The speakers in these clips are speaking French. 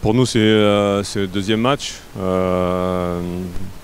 Pour nous, c'est euh, le deuxième match euh,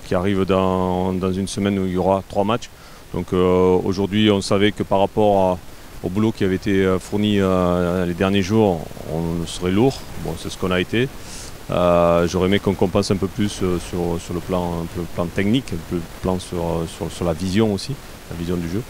qui arrive dans, une semaine où il y aura trois matchs. Donc euh, aujourd'hui, on savait que par rapport au boulot qui avait été fourni les derniers jours, on serait lourd. Bon, c'est ce qu'on a été. J'aurais aimé qu'on compense un peu plus sur, le, plan, technique, le plan sur la vision aussi, la vision du jeu.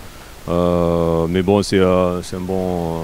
Euh, mais bon, c'est euh, un, bon, euh,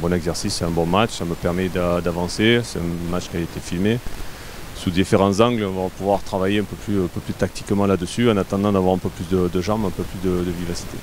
bon exercice, c'est un bon match, ça me permet d'avancer. C'est un match qui a été filmé sous différents angles. On va pouvoir travailler un peu plus, un peu plus tactiquement là-dessus en attendant d'avoir un peu plus de, jambes, un peu plus de vivacité.